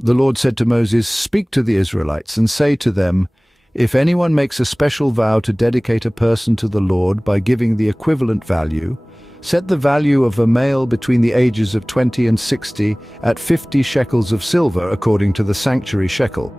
The Lord said to Moses, Speak to the Israelites and say to them, If anyone makes a special vow to dedicate a person to the Lord by giving the equivalent value, set the value of a male between the ages of 20 and 60 at 50 shekels of silver according to the sanctuary shekel.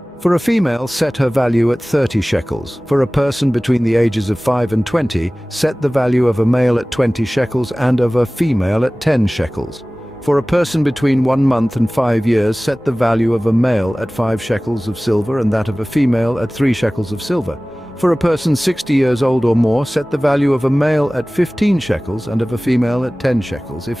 For a female, set her value at 30 shekels. For a person between the ages of 5 and 20, set the value of a male at 20 shekels and of a female at 10 shekels. For a person between one month and five years, set the value of a male at five shekels of silver and that of a female at three shekels of silver. For a person 60 years old or more, set the value of a male at 15 shekels and of a female at 10 shekels. If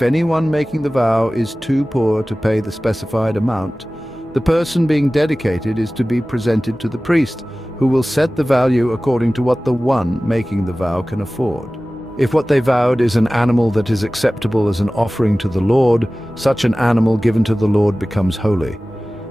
anyone making the vow is too poor to pay the specified amount, the person being dedicated is to be presented to the priest, who will set the value according to what the one making the vow can afford. If what they vowed is an animal that is acceptable as an offering to the Lord, such an animal given to the Lord becomes holy.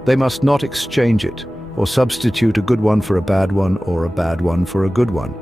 They must not exchange it, or substitute a good one for a bad one, or a bad one for a good one.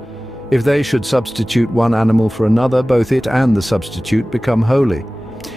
If they should substitute one animal for another, both it and the substitute become holy.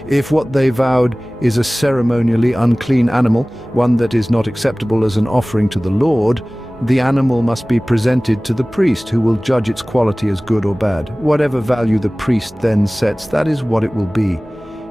If what they vowed is a ceremonially unclean animal, one that is not acceptable as an offering to the Lord, the animal must be presented to the priest who will judge its quality as good or bad. Whatever value the priest then sets, that is what it will be.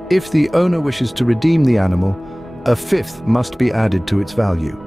If the owner wishes to redeem the animal, a fifth must be added to its value.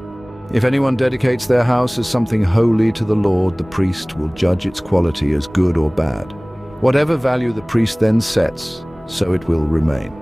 If anyone dedicates their house as something holy to the Lord, the priest will judge its quality as good or bad. Whatever value the priest then sets, so it will remain.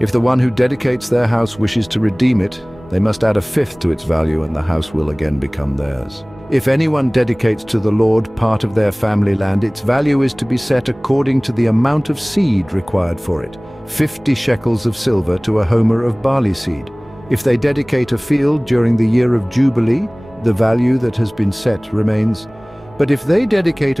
If the one who dedicates their house wishes to redeem it, they must add a fifth to its value and the house will again become theirs. If anyone dedicates to the Lord part of their family land, its value is to be set according to the amount of seed required for it, 50 shekels of silver to a homer of barley seed. If they dedicate a field during the year of Jubilee, the value that has been set remains. But if they dedicate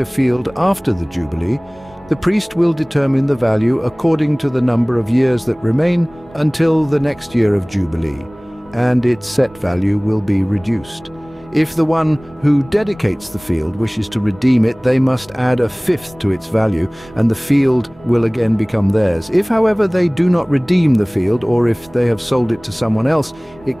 a field after the Jubilee, the priest will determine the value according to the number of years that remain until the next year of Jubilee and its set value will be reduced. If the one who dedicates the field wishes to redeem it, they must add a fifth to its value, and the field will again become theirs. If, however, they do not redeem the field, or if they have sold it to someone else, it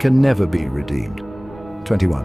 can never be redeemed. 21.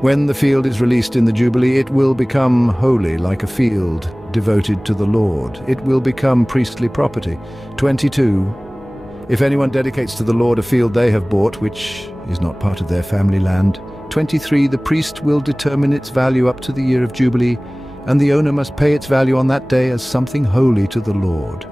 When the field is released in the Jubilee, it will become holy like a field devoted to the Lord. It will become priestly property. 22. If anyone dedicates to the Lord a field they have bought, which is not part of their family land, 23. The priest will determine its value up to the year of Jubilee, and the owner must pay its value on that day as something holy to the Lord.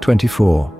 24.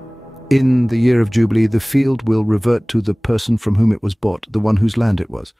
In the year of Jubilee, the field will revert to the person from whom it was bought, the one whose land it was.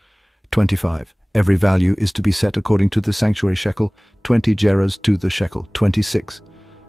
25. Every value is to be set according to the sanctuary shekel, 20 gerahs to the shekel. 26.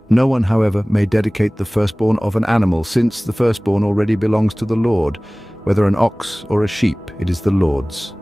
No one, however, may dedicate the firstborn of an animal, since the firstborn already belongs to the Lord. Whether an ox or a sheep, it is the Lord's.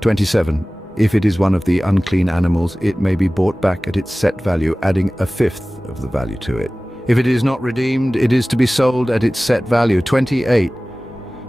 27. If it is one of the unclean animals, it may be bought back at its set value, adding a fifth of the value to it. If it is not redeemed, it is to be sold at its set value. 28.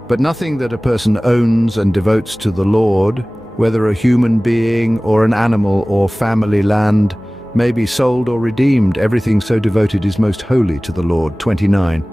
But nothing that a person owns and devotes to the Lord, whether a human being or an animal or family land, may be sold or redeemed. Everything so devoted is most holy to the Lord. 29.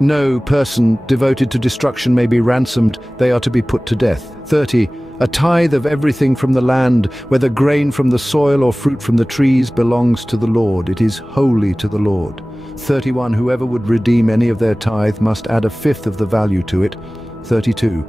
No person devoted to destruction may be ransomed, they are to be put to death. 30. A tithe of everything from the land, whether grain from the soil or fruit from the trees, belongs to the Lord. It is holy to the Lord. 31. Whoever would redeem any of their tithe must add a fifth of the value to it. 32.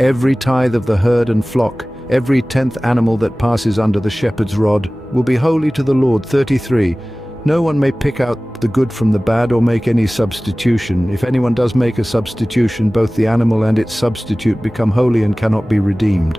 Every tithe of the herd and flock, Every tenth animal that passes under the shepherd's rod will be holy to the Lord. 33. No one may pick out the good from the bad or make any substitution. If anyone does make a substitution, both the animal and its substitute become holy and cannot be redeemed.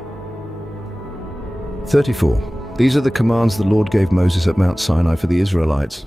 34. These are the commands the Lord gave Moses at Mount Sinai for the Israelites.